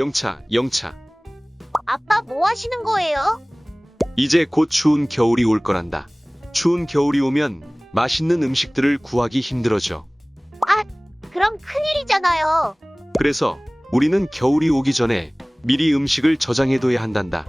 영차, 영차. 아빠 뭐 하시는 거예요? 이제 곧 추운 겨울이 올 거란다. 추운 겨울이 오면 맛있는 음식들을 구하기 힘들어져. 그럼 큰일이잖아요. 그래서 우리는 겨울이 오기 전에 미리 음식을 저장해둬야 한단다.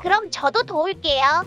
그럼 저도 도울게요.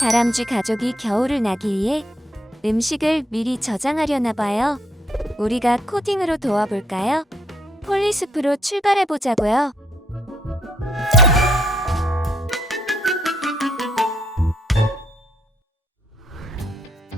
다람쥐 가족이 겨울을 나기 위해 음식을 미리 저장하려나 봐요. 우리가 코딩으로 도와볼까요? 폴리숲으로 출발해 보자고요.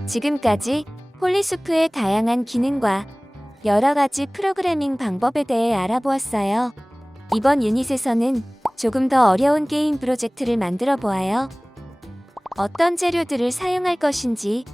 지금까지 폴리숲의 다양한 기능과 여러 가지 프로그래밍 방법에 대해 알아보았어요. 이번 유닛에서는 조금 더 어려운 게임 프로젝트를 만들어 보아요. 어떤 재료들을 사용할 것인지,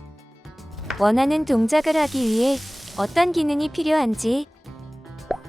원하는 동작을 하기 위해 어떤 기능이 필요한지,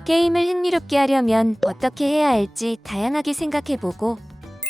게임을 흥미롭게 하려면 어떻게 해야 할지 다양하게 생각해보고,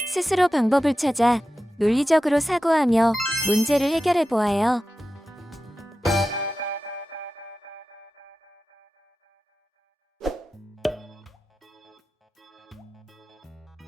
스스로 방법을 찾아 논리적으로 사고하며 문제를 해결해 보아요.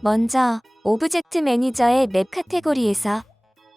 먼저 오브젝트 매니저의 맵 카테고리에서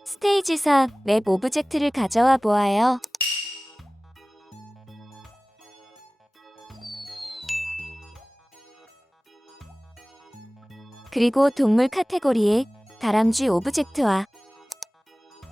스테이지사 맵 오브젝트를 가져와 보아요. 그리고 동물 카테고리에 다람쥐 오브젝트와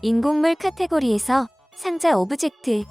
인공물 카테고리에서 상자 오브젝트,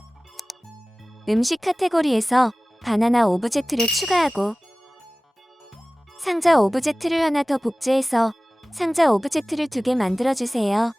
음식 카테고리에서 바나나 오브젝트를 추가하고 상자 오브젝트를 하나 더 복제해서 상자 오브젝트를 두 개 만들어주세요.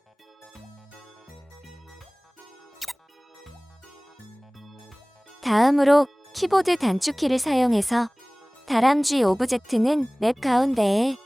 다음으로 키보드 단축키를 사용해서 다람쥐 오브젝트는 맵 가운데에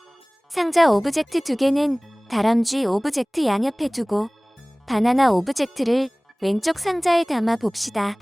상자 오브젝트 두 개는 다람쥐 오브젝트 양옆에 두고 바나나 오브젝트를 왼쪽 상자에 담아 봅시다.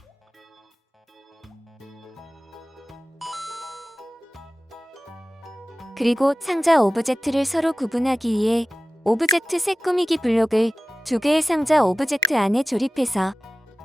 그리고 상자 오브젝트를 서로 구분하기 위해 오브젝트 색 꾸미기 블록을 두 개의 상자 오브젝트 안에 조립해서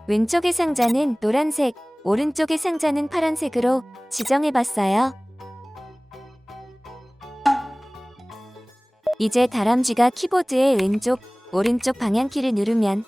왼쪽의 상자는 노란색, 오른쪽의 상자는 파란색으로 지정해봤어요. 이제 다람쥐가 키보드의 왼쪽, 오른쪽 방향키를 누르면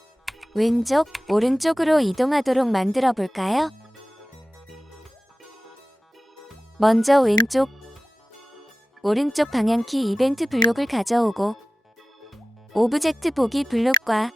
왼쪽, 오른쪽으로 이동하도록 만들어 볼까요? 먼저 왼쪽, 오른쪽 방향키 이벤트 블록을 가져오고 오브젝트 보기 블록과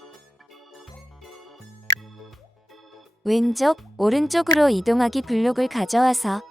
왼쪽, 오른쪽으로 이동하기 블록을 가져와서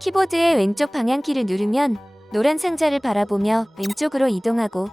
키보드의 왼쪽 방향키를 누르면 노란 상자를 바라보며 왼쪽으로 이동하고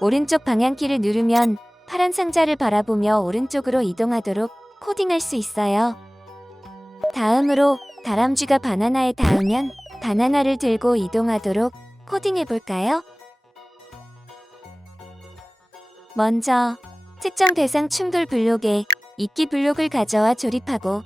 오른쪽 방향키를 누르면 파란 상자를 바라보며 오른쪽으로 이동하도록 코딩할 수 있어요. 다음으로 다람쥐가 바나나에 닿으면 바나나를 들고 이동하도록 코딩해 볼까요? 먼저 특정 대상 충돌 블록에 이끼 블록을 가져와 조립하고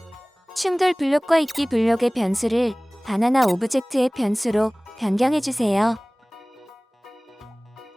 충돌 블록과 이끼 블록의 변수를 바나나 오브젝트의 변수로 변경해 주세요.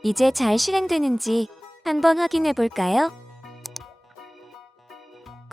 이제 잘 실행되는지 한번 확인해 볼까요?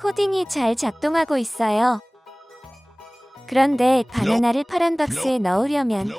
코딩이 잘 작동하고 있어요. 그런데 바나나를 파란 박스에 넣으려면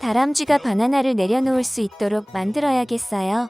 다람쥐가 바나나를 내려놓을 수 있도록 만들어야겠어요.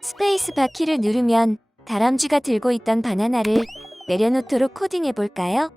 스페이스 바 키를 누르면 다람쥐가 들고 있던 바나나를 내려놓도록 코딩해 볼까요?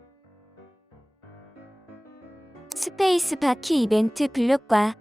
스페이스 바 키 이벤트 블록과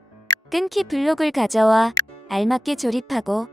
끊기 블록을 가져와 알맞게 조립하고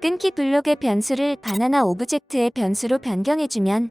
끊기 블록의 변수를 바나나 오브젝트의 변수로 변경해주면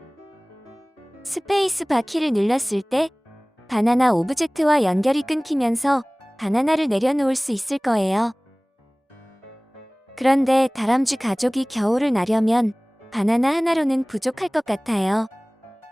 스페이스 바 키를 눌렀을 때 바나나 오브젝트와 연결이 끊기면서 바나나를 내려놓을 수 있을 거예요. 그런데 다람쥐 가족이 겨울을 나려면 바나나 하나로는 부족할 것 같아요.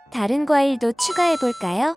다른 과일도 추가해 볼까요?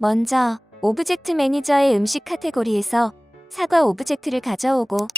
먼저 오브젝트 매니저의 음식 카테고리에서 사과 오브젝트를 가져오고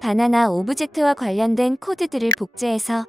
바나나 오브젝트와 관련된 코드들을 복제해서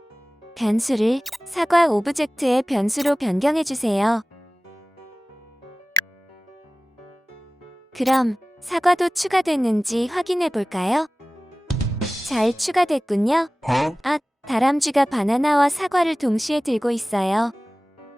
변수를 사과 오브젝트의 변수로 변경해 주세요. 그럼 사과도 추가됐는지 확인해 볼까요? 잘 추가됐군요. 아, 다람쥐가 바나나와 사과를 동시에 들고 있어요.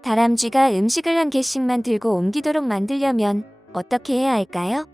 다람쥐가 음식을 한 개씩만 들고 옮기도록 만들려면 어떻게 해야 할까요?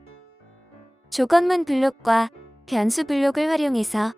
조건문 블록과 변수 블록을 활용해서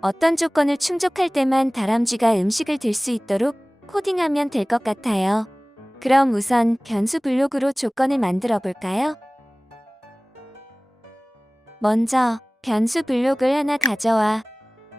어떤 조건을 충족할 때만 다람쥐가 음식을 들 수 있도록 코딩하면 될 것 같아요. 그럼 우선 변수 블록으로 조건을 만들어 볼까요? 먼저 변수 블록을 하나 가져와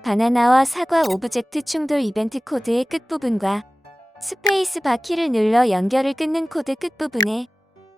바나나와 사과 오브젝트 충돌 이벤트 코드의 끝부분과 스페이스 바 키를 눌러 연결을 끊는 코드 끝부분에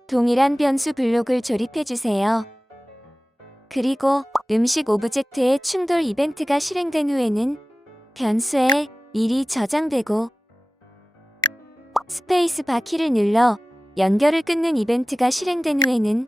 동일한 변수 블록을 조립해 주세요. 그리고 음식 오브젝트의 충돌 이벤트가 실행된 후에는 변수에 미리 저장되고 스페이스 바 키를 눌러 연결을 끊는 이벤트가 실행된 후에는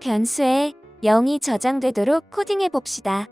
변수에 0이 저장되도록 코딩해 봅시다.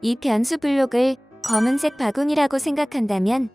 이 변수 블록을 검은색 바구니라고 생각한다면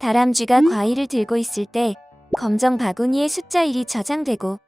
다람쥐가 과일을 들고 있을 때 검정 바구니에 숫자 1이 저장되고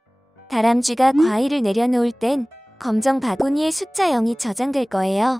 다람쥐가 과일을 내려놓을 땐 검정 바구니에 숫자 0이 저장될 거예요.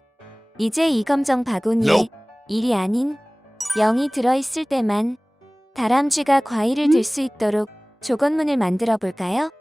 이제 이 검정 바구니에 Nope. 1이 아닌 0이 들어있을 때만 다람쥐가 과일을 들 수 있도록 조건문을 만들어 볼까요?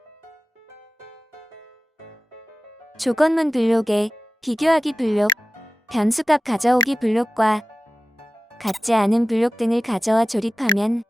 조건문 블록에 비교하기 블록, 변수값 가져오기 블록과 같지 않은 블록 등을 가져와 조립하면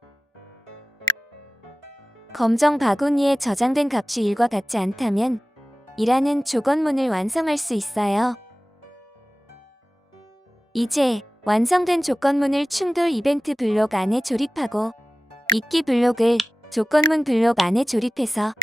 검정 바구니에 저장된 값이 1과 같지 않다면 이라는 조건문을 완성할 수 있어요. 이제 완성된 조건문을 충돌 이벤트 블록 안에 조립하고 잊기 블록을 조건문 블록 안에 조립해서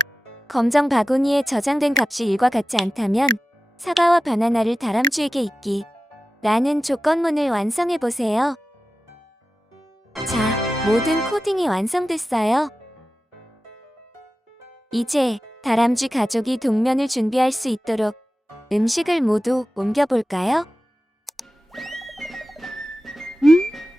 검정 바구니에 저장된 값이 1과 같지 않다면 사과와 바나나를 다람쥐에게 잊기 라는 조건문을 완성해 보세요. 자, 모든 코딩이 완성됐어요. 이제 다람쥐 가족이 동면을 준비할 수 있도록 음식을 모두 옮겨볼까요?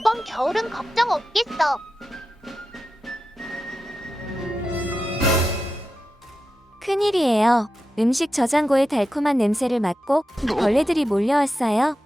이번 겨울은 걱정 없겠어. 큰일이에요. 음식 저장고의 달콤한 냄새를 맡고 벌레들이 몰려왔어요.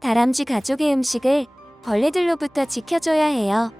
다람쥐 가족의 음식을 벌레들로부터 지켜줘야 해요.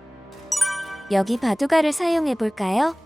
여기 바둑알을 사용해 볼까요?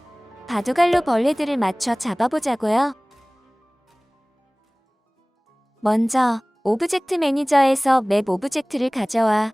바둑알로 벌레들을 맞춰 잡아보자고요. 먼저 오브젝트 매니저에서 맵 오브젝트를 가져와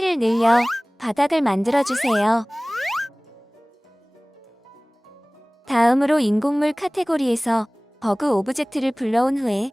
크기를 늘려 바닥을 만들어주세요. 다음으로 인공물 카테고리에서 버그 오브젝트를 불러온 후에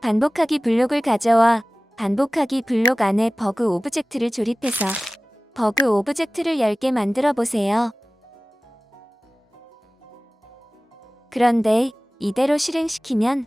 반복하기 블록을 가져와 반복하기 블록 안에 버그 오브젝트를 조립해서 버그 오브젝트를 10개 만들어 보세요. 그런데 이대로 실행시키면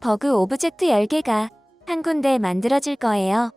버그 오브젝트 10개가 한 군데 만들어질 거예요.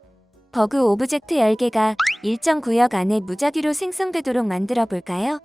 버그 오브젝트 10개가 일정 구역 안에 무작위로 생성되도록 만들어 볼까요?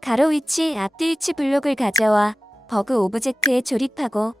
가로 위치, 앞뒤 위치 블록을 가져와 버그 오브젝트에 조립하고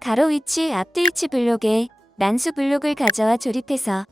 가로 위치, 앞뒤 위치 블록에 란수 블록을 가져와 조립해서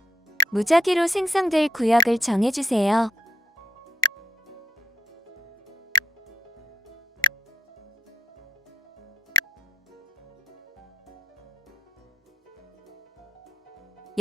무작위로 생성될 구역을 정해주세요.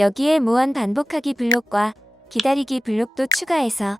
여기에 무한 반복하기 블록과 기다리기 블록도 추가해서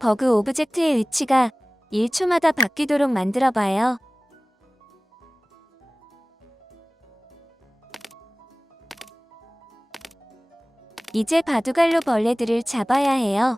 버그 오브젝트의 위치가 1초마다 바뀌도록 만들어 봐요. 이제 바둑알로 벌레들을 잡아야 해요.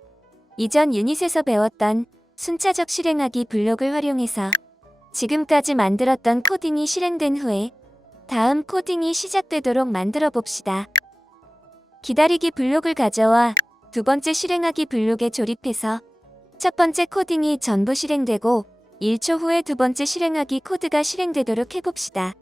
이전 유닛에서 배웠던 순차적 실행하기 블록을 활용해서 지금까지 만들었던 코딩이 실행된 후에 다음 코딩이 시작되도록 만들어 봅시다. 기다리기 블록을 가져와 두 번째 실행하기 블록에 조립해서 첫 번째 코딩이 전부 실행되고 1초 후에 두 번째 실행하기 코드가 실행되도록 해봅시다.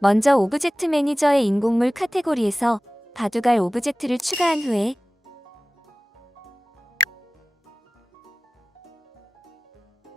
먼저 오브젝트 매니저의 인공물 카테고리에서 바둑알 오브젝트를 추가한 후에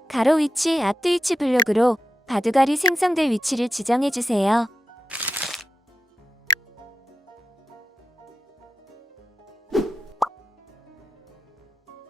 가로 위치, 앞뒤 위치 블록으로 바둑알이 생성될 위치를 지정해주세요.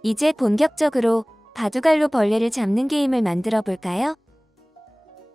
이제 본격적으로 바둑알로 벌레를 잡는 게임을 만들어 볼까요?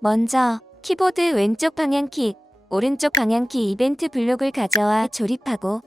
먼저 키보드 왼쪽 방향키, 오른쪽 방향키 이벤트 블록을 가져와 조립하고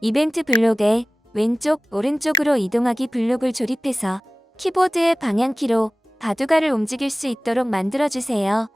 이벤트 블록에 왼쪽, 오른쪽으로 이동하기 블록을 조립해서 키보드의 방향키로 바둑알을 움직일 수 있도록 만들어주세요.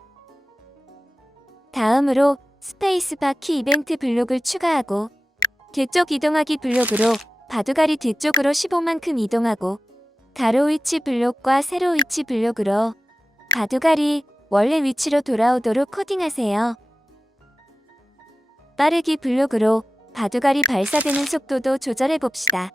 다음으로 스페이스바 키 이벤트 블록을 추가하고 뒤쪽 이동하기 블록으로 바둑알이 뒤쪽으로 15만큼 이동하고 가로 위치 블록과 세로 위치 블록으로 바둑알이 원래 위치로 돌아오도록 코딩하세요. 빠르기 블록으로 바둑알이 발사되는 속도도 조절해 봅시다.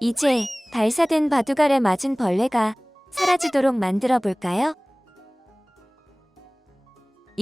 이제 발사된 바둑알에 맞은 벌레가 사라지도록 만들어 볼까요?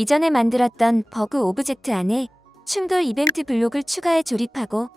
이전에 만들었던 버그 오브젝트 안에 충돌 이벤트 블록을 추가해 조립하고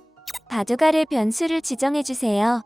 바둑알의 변수를 지정해 주세요.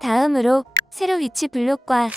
다음으로 세로 위치 블록과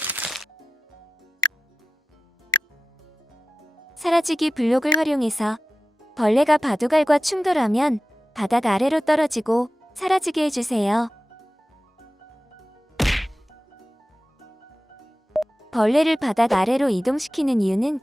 사라지기 블록을 활용해서 벌레가 바둑알과 충돌하면 바닥 아래로 떨어지고 사라지게 해주세요. 벌레를 바닥 아래로 이동시키는 이유는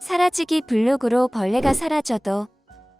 사라지기 블록으로 벌레가 사라져도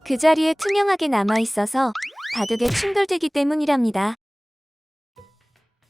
그 자리에 투명하게 남아있어서 바둑에 충돌되기 때문이랍니다.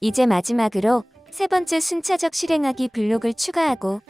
이제 마지막으로 세 번째 순차적 실행하기 블록을 추가하고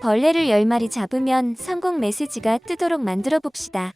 벌레를 10마리 잡으면 성공 메시지가 뜨도록 만들어 봅시다.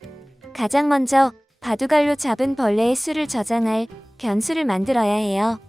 가장 먼저 바둑알로 잡은 벌레의 수를 저장할 변수를 만들어야 해요.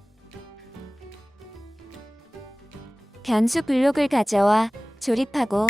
변수 블록을 가져와 조립하고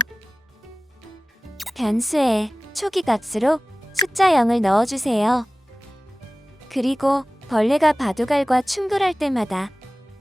변수에 초기 값으로 숫자 0을 넣어주세요. 그리고 벌레가 바둑알과 충돌할 때마다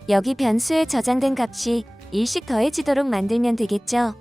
여기 변수에 저장된 값이 일씩 더해지도록 만들면 되겠죠.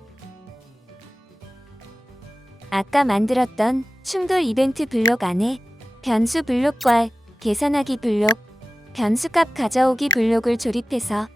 아까 만들었던 충돌 이벤트 블록 안에 변수 블록과 계산하기 블록, 변수값 가져오기 블록을 조립해서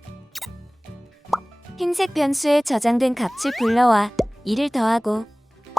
흰색 변수에 저장된 값을 불러와 이를 더하고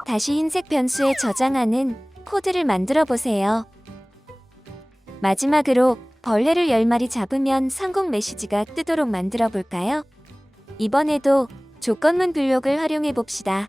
다시 흰색 변수에 저장하는 코드를 만들어 보세요. 마지막으로 벌레를 10마리 잡으면 성공 메시지가 뜨도록 만들어 볼까요? 이번에도 조건문 블록을 활용해 봅시다.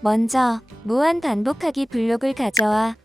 먼저 무한 반복하기 블록을 가져와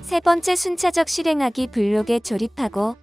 세 번째 순차적 실행하기 블록에 조립하고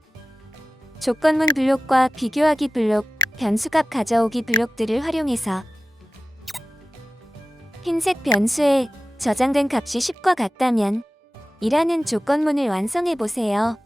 조건문 블록과 비교하기 블록, 변수값 가져오기 블록들을 활용해서 흰색 변수에 저장된 값이 10과 같다면 이라는 조건문을 완성해 보세요.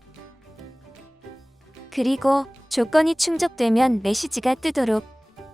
그리고 조건이 충족되면 메시지가 뜨도록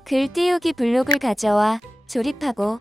글 띄우기 블록을 가져와 조립하고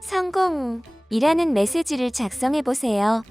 성공 이라는 메시지를 작성해 보세요.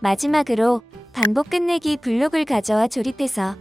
마지막으로 반복 끝내기 블록을 가져와 조립해서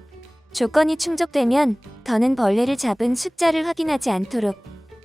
조건이 충족되면 더는 벌레를 잡은 숫자를 확인하지 않도록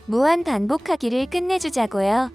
무한 반복하기를 끝내주자고요.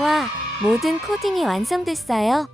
와, 모든 코딩이 완성됐어요.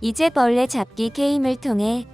이제 벌레 잡기 게임을 통해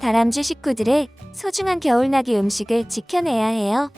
다람쥐 식구들의 소중한 겨울나기 음식을 지켜내야 해요.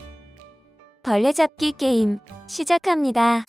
벌레 잡기 게임 시작합니다.